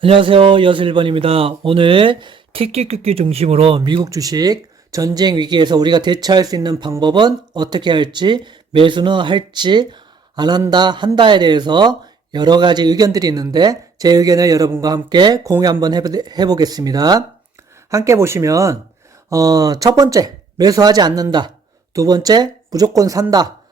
안녕하세요. 여수 1번입니다. 오늘 티끼끼끼 중심으로 미국 주식 전쟁 위기에서 우리가 대처할 수 있는 방법은 어떻게 할지, 매수는 할지, 안 한다, 한다에 대해서 여러 가지 의견들이 있는데 제 의견을 여러분과 함께 공유 한번 해보, 해보겠습니다. 함께 보시면 어, 첫 번째, 매수하지 않는다. 두 번째, 무조건 산다.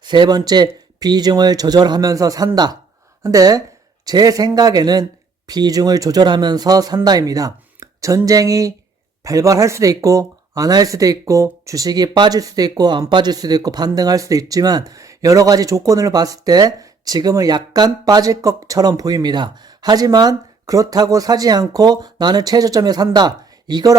세 번째, 비중을 조절하면서 산다. 근데 제 생각에는 비중을 조절하면서 산다입니다. 전쟁이 발발할 수도 있고 안 할 수도 있고 주식이 빠질 수도 있고 안 빠질 수도 있고 반등할 수도 있지만 여러 가지 조건을 봤을 때 지금은 약간 빠질 것처럼 보입니다. 하지만 그렇다고 사지 않고 나는 최저점에 산다. 이걸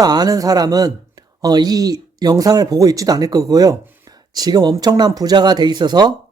아는 사람은 어, 이 영상을 보고 있지도 않을 거고요. 지금 엄청난 부자가 돼 있어서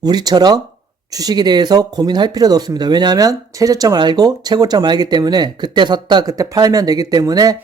우리처럼 주식에 대해서 고민할 필요도 없습니다. 왜냐하면 최저점을 알고 최고점을 알기 때문에 그때 샀다 그때 팔면 되기 때문에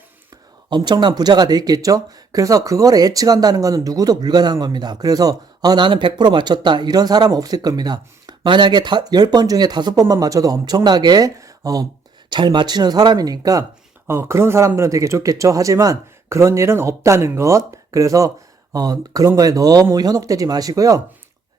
엄청난 부자가 돼 있겠죠. 그래서 그거를 예측한다는 것은 누구도 불가능한 겁니다. 그래서 아, 나는 100% 맞췄다 이런 사람은 없을 겁니다. 만약에 다, 10번 중에 5번만 맞춰도 엄청나게 어, 잘 맞히는 사람이니까 어, 그런 사람들은 되게 좋겠죠. 하지만 그런 일은 없다는 것. 그래서 어, 그런 거에 너무 현혹되지 마시고요.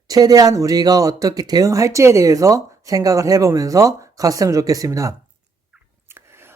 최대한 우리가 어떻게 대응할지에 대해서 생각을 해보면서 갔으면 좋겠습니다.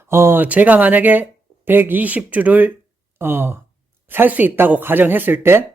어, 제가 만약에 120주를, 어, 살 수 있다고 가정했을 때,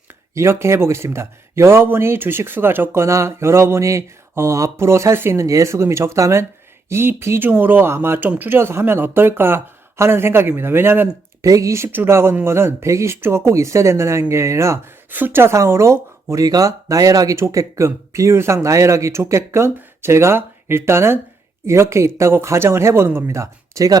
이렇게 해보겠습니다. 여러분이 주식수가 적거나, 여러분이, 어, 앞으로 살 수 있는 예수금이 적다면, 이 비중으로 아마 좀 줄여서 하면 어떨까 하는 생각입니다. 왜냐하면 120주라고 하는 거는 120주가 꼭 있어야 된다는 게 아니라 숫자상으로 우리가 나열하기 좋게끔 비율상 나열하기 좋게끔 제가 일단은 이렇게 있다고 가정을 해보는 겁니다. 제가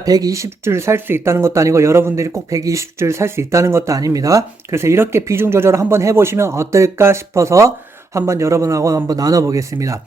120줄 살 수 있다는 것도 아니고 여러분들이 꼭 120줄 살 수 있다는 것도 아닙니다. 그래서 이렇게 비중 조절을 한번 해보시면 어떨까 싶어서 한번 여러분하고 한번 나눠보겠습니다.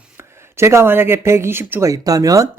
제가 만약에 120주가 있다면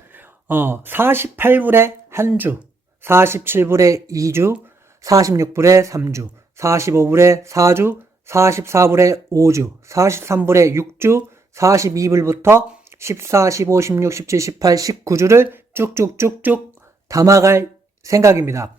어, 48불에 한 주, 47불에 2주, 46불에 3주, 45불에 4주, 44불에 5주, 43불에 6주, 42불부터 14, 15, 16, 17, 18, 19주를 쭉쭉쭉쭉 담아갈 생각입니다.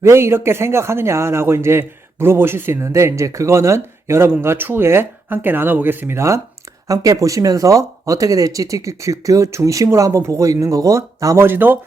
왜 이렇게 생각하느냐라고 이제 물어보실 수 있는데, 이제 그거는 여러분과 추후에 함께 나눠보겠습니다. 함께 보시면서 어떻게 될지 TQQQ 중심으로 한번 보고 있는 거고, 나머지도,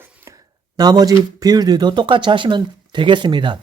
나머지 비율들도 똑같이 하시면 되겠습니다.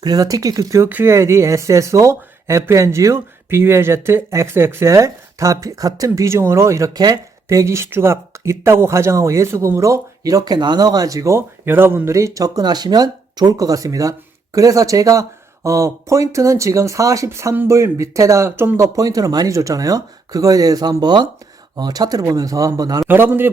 그래서 TQQQ, QAD, SSO, FNGU, BULZ, XXL 다 비- 같은 비중으로 이렇게 120주가 있다고 가정하고 예수금으로 이렇게 나눠가지고 여러분들이 접근하시면 좋을 것 같습니다. 그래서 제가 어, 포인트는 지금 43불 밑에다 좀 더 포인트를 많이 줬잖아요. 그거에 대해서 한번 어, 차트를 보면서 한번 나눠. 여러분들이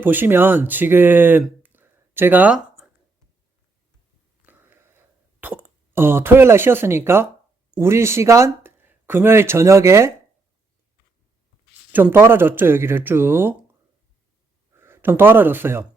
보시면 지금 제가 토, 어, 토요일 날 쉬었으니까 우리 시간 금요일 저녁에 좀 떨어졌죠, 여기를 쭉. 좀 떨어졌어요.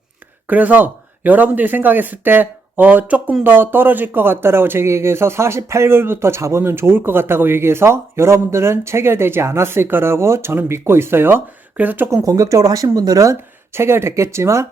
그래서 여러분들이 생각했을 때, 어, 조금 더 떨어질 것 같다라고 제가 얘기해서 48불부터 잡으면 좋을 것 같다고 얘기해서 여러분들은 체결되지 않았을 거라고 저는 믿고 있어요. 그래서 조금 공격적으로 하신 분들은 체결됐겠지만,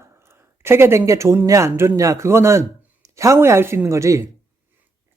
체결된 게 좋냐, 안 좋냐, 그거는 향후에 알 수 있는 거지,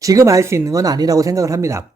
지금 알 수 있는 건 아니라고 생각을 합니다.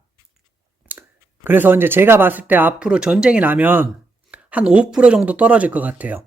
그래서 이제 제가 봤을 때 앞으로 전쟁이 나면 한 5% 정도 떨어질 것 같아요.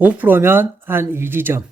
5%면 한이 지점.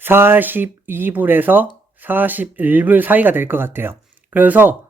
42불에서 41불 사이가 될 것 같아요. 그래서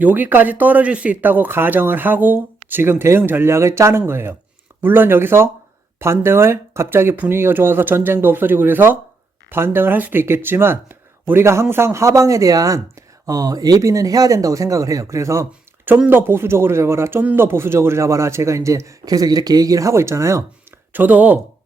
여기까지 떨어질 수 있다고 가정을 하고 지금 대응 전략을 짜는 거예요. 물론 여기서 반등을 갑자기 분위기가 좋아서 전쟁도 없어지고 그래서 반등을 할 수도 있겠지만 우리가 항상 하방에 대한 어, 예비는 해야 된다고 생각을 해요. 그래서 좀 더 보수적으로 잡아라, 좀 더 보수적으로 잡아라. 제가 이제 계속 이렇게 얘기를 하고 있잖아요. 저도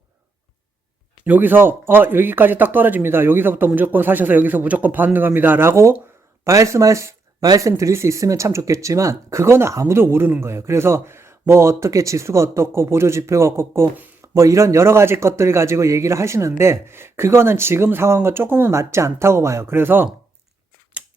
여기서 어 여기까지 딱 떨어집니다. 여기서부터 무조건 사셔서 여기서 무조건 반등합니다. 라고 말씀할 수- 말씀 드릴 수 있으면 참 좋겠지만 그거는 아무도 모르는 거예요. 그래서 뭐 어떻게 지수가 어떻고 보조 지표가 어떻고 뭐 이런 여러 가지 것들 가지고 얘기를 하시는데 그거는 지금 상황과 조금은 맞지 않다고 봐요. 그래서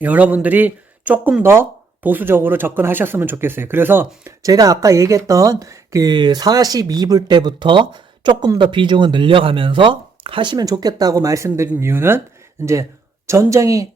여러분들이 조금 더 보수적으로 접근하셨으면 좋겠어요. 그래서 제가 아까 얘기했던 그 42불 때부터 조금 더 비중을 늘려가면서 하시면 좋겠다고 말씀드린 이유는 이제 전쟁이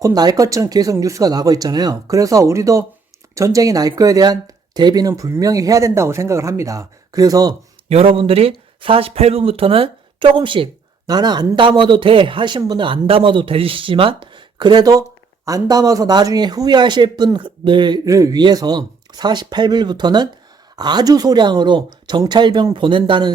곧 날 것처럼 계속 뉴스가 나고 있잖아요. 그래서 우리도 전쟁이 날 거에 대한 대비는 분명히 해야 된다고 생각을 합니다. 그래서 여러분들이 48분부터는 조금씩 나는 안 담아도 돼 하신 분은 안 담아도 되시지만 그래도 안 담아서 나중에 후회하실 분들을 위해서 48불부터는 아주 소량으로 정찰병 보낸다는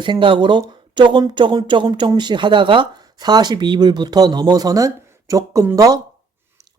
생각으로 조금 조금 조금 조금씩 하다가 42불부터 넘어서는 조금 더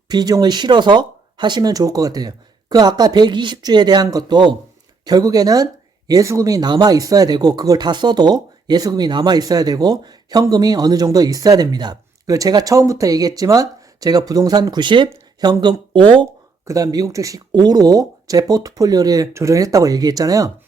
비중을 실어서 하시면 좋을 것 같아요. 그 아까 120주에 대한 것도 결국에는 예수금이 남아 있어야 되고 그걸 다 써도 예수금이 남아 있어야 되고 현금이 어느 정도 있어야 됩니다. 그 제가 처음부터 얘기했지만 제가 부동산 90, 현금 5, 그 다음 미국 주식 5로 제 포트폴리오를 조정했다고 얘기했잖아요.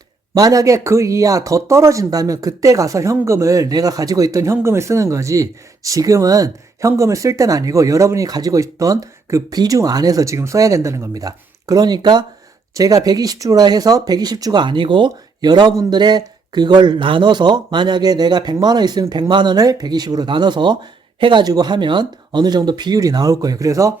만약에 그 이하 더 떨어진다면 그때 가서 현금을 내가 가지고 있던 현금을 쓰는 거지 지금은 현금을 쓸 때는 아니고 여러분이 가지고 있던 그 비중 안에서 지금 써야 된다는 겁니다. 그러니까 제가 120주라 해서 120주가 아니고 여러분들의 그걸 나눠서 만약에 내가 100만 원 있으면 100만 원을 120으로 나눠서 해가지고 하면 어느 정도 비율이 나올 거예요. 그래서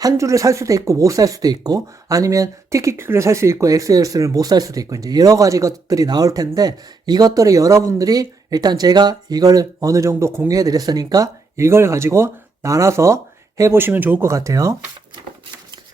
한 주를 살 수도 있고 못 살 수도 있고 아니면 티켓큐를 살 수 있고 XLS를 못 살 수도 있고 이제 여러 가지 것들이 나올 텐데 이것들을 여러분들이 일단 제가 이걸 어느 정도 공유해 드렸으니까 이걸 가지고 나눠서 해보시면 좋을 것 같아요.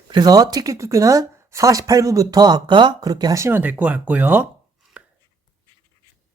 그래서 티켓큐는 48부부터 아까 그렇게 하시면 될 것 같고요.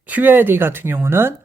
QLD 같은 경우는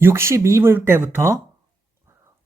62불 때부터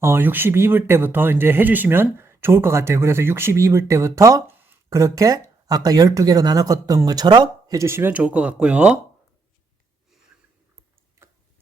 어 62불 때부터 이제 해주시면 좋을 것 같아요. 그래서 62불 때부터 그렇게 아까 12개로 나눴던 것처럼 해주시면 좋을 것 같고요.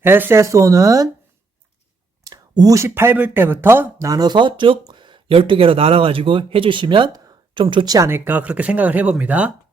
SSO는 58불 때부터 나눠서 쭉 12개로 나눠가지고 해주시면 좀 좋지 않을까 그렇게 생각을 해봅니다.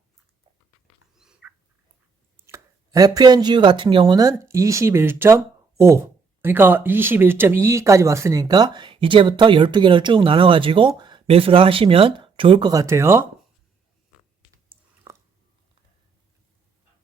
FNGU 같은 경우는 21.5 그러니까 21.22까지 왔으니까 이제부터 12개를 쭉 나눠가지고 매수를 하시면 좋을 것 같아요.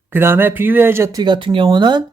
그 다음에 BULZ 같은 경우는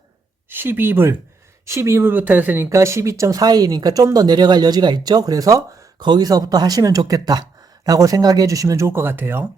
12불 12불부터 했으니까 12.42니까 좀 더 내려갈 여지가 있죠. 그래서 거기서부터 하시면 좋겠다 라고 생각해 주시면 좋을 것 같아요.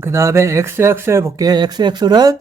그 다음에 XXL 볼게요. XXL은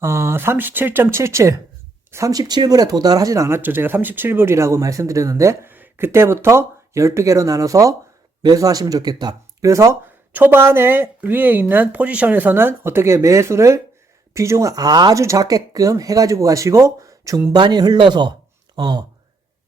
어, 37.77 37불에 도달하진 않았죠. 제가 37불이라고 말씀드렸는데 그때부터 12개로 나눠서 매수하시면 좋겠다. 그래서 초반에 위에 있는 포지션에서는 어떻게 매수를 비중을 아주 작게끔 해가지고 가시고 중반이 흘러서 어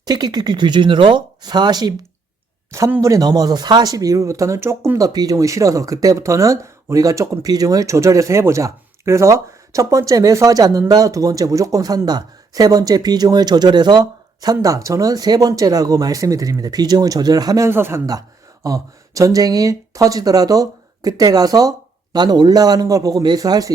티키키키 기준으로 43불이 넘어서 42불부터는 조금 더 비중을 실어서 그때부터는 우리가 조금 비중을 조절해서 해보자. 그래서 첫 번째 매수하지 않는다, 두 번째 무조건 산다, 세 번째 비중을 조절해서 산다. 저는 세 번째라고 말씀을 드립니다. 비중을 조절하면서 산다. 어, 전쟁이 터지더라도 그때 가서 나는 올라가는 걸 보고 매수할 수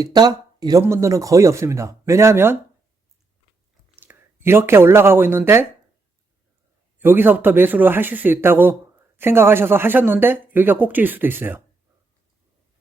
있다? 이런 분들은 거의 없습니다. 왜냐하면 이렇게 올라가고 있는데 여기서부터 매수를 하실 수 있다고 생각하셔서 하셨는데 여기가 꼭지일 수도 있어요.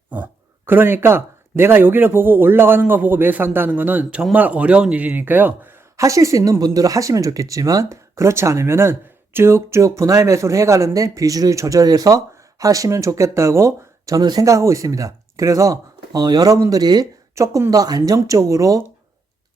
어, 그러니까 내가 여기를 보고 올라가는 거 보고 매수한다는 거는 정말 어려운 일이니까요. 하실 수 있는 분들은 하시면 좋겠지만 그렇지 않으면은 쭉쭉 분할 매수를 해가는데 비주를 조절해서 하시면 좋겠다고 저는 생각하고 있습니다. 그래서 어, 여러분들이 조금 더 안정적으로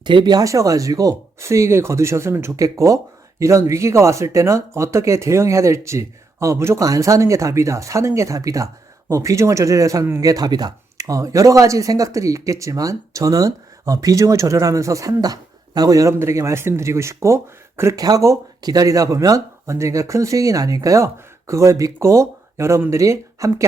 대비하셔가지고 수익을 거두셨으면 좋겠고 이런 위기가 왔을 때는 어떻게 대응해야 될지 어, 무조건 안 사는 게 답이다. 사는 게 답이다. 뭐 비중을 조절해서 사는 게 답이다. 어, 여러 가지 생각들이 있겠지만 저는 어, 비중을 조절하면서 산다. 라고 여러분들에게 말씀드리고 싶고 그렇게 하고 기다리다 보면 언젠가 큰 수익이 나니까요. 그걸 믿고 여러분들이 함께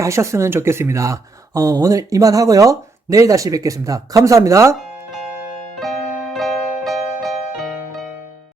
하셨으면 좋겠습니다. 어, 오늘 이만 하고요. 내일 다시 뵙겠습니다. 감사합니다.